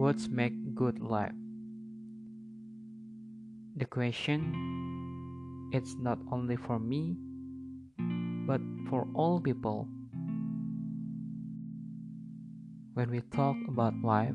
What's make good life? The question it's not only for me but for all people. When we talk about life,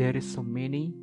there is so many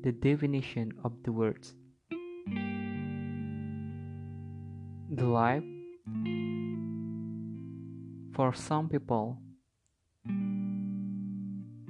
the definition of the words. The life for some people,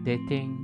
they think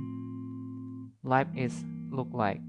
life is look like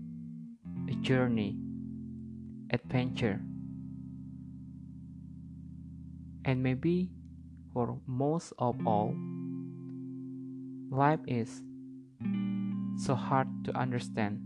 a journey, adventure. And maybe for most of all, life is so hard to understand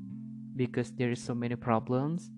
because there is so many problems,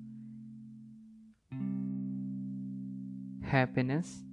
happiness,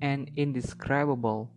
and indescribable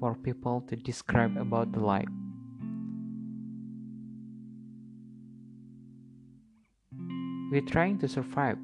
for people to describe about the life. We're trying to survive.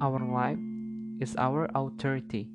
Our life is our authority,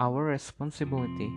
our responsibility.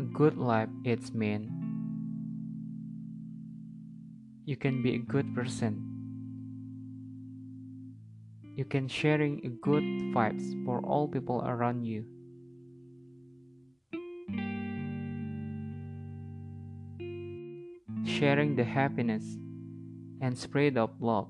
A good life is mean you can be a good person you can sharing a good vibes for all people around you. Sharing the happiness and spread of love.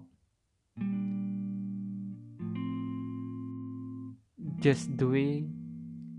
Just doing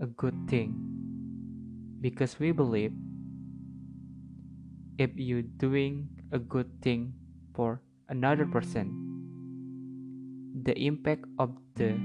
a good thing. Because we believe if you doing a good thing for another person the impact of the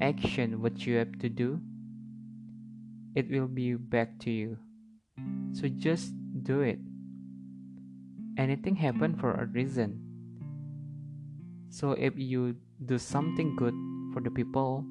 action what you have to do it will be back to you. So just do it. Anything happen for a reason. So if you do something good for the people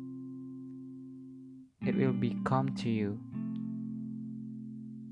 it will be come to you.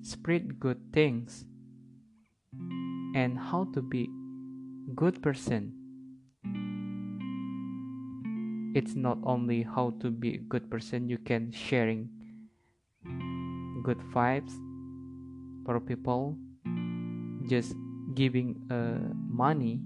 Spread good things. And how to be good person it's not only how to be a good person you can sharing good vibes for people just giving uh, money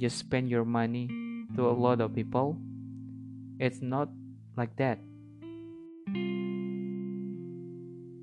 just spend your money to a lot of people. It's not like that.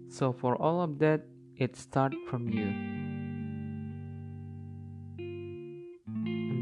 So for all of that it start from you.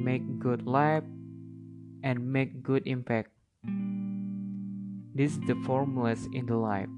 Make good life and make good impact. This is the formulas in the life.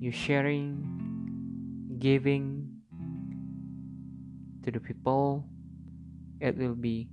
You sharing, giving to the people, it will be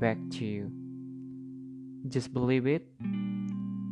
back to you. Just believe it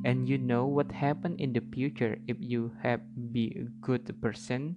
and you know what happen in the future if you have be a good person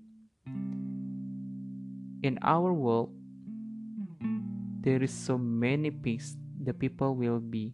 in our world there is so many peace the people will be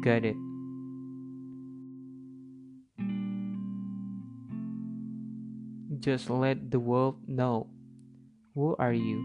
guided just let the world know who are you?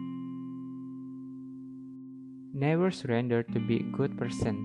Never surrender to be a good person.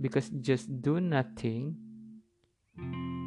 Because just do nothing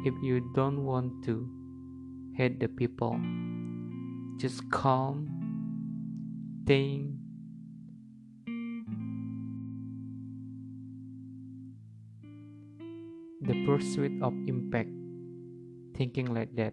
if you don't want to hate the people. Just calm thing the pursuit of impact thinking like that.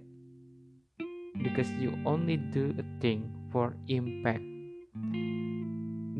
Because you only do a thing for impact.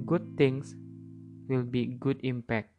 Good things will be good impact.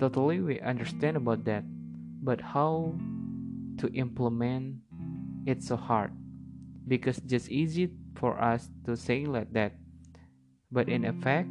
Totally we understand about that. But how to implement it's so hard because just easy for us to say like that. But in effect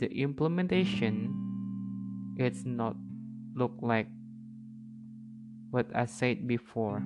the implementation it's not look like what I said before.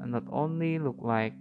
And not only look like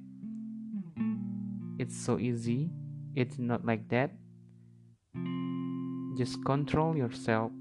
it's so easy it's not like that. Just control yourself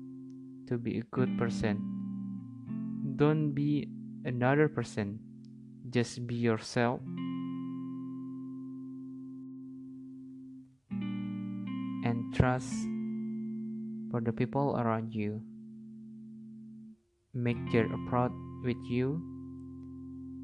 to be a good person. Don't be another person just be yourself. And trust for the people around you. Make their approach with you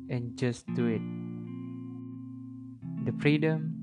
and just do it. The freedom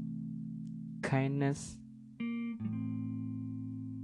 kindness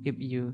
if you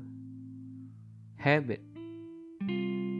have it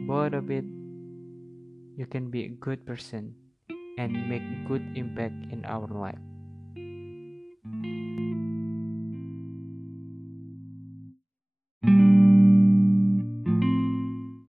both of it you can be a good person and make good impact in our life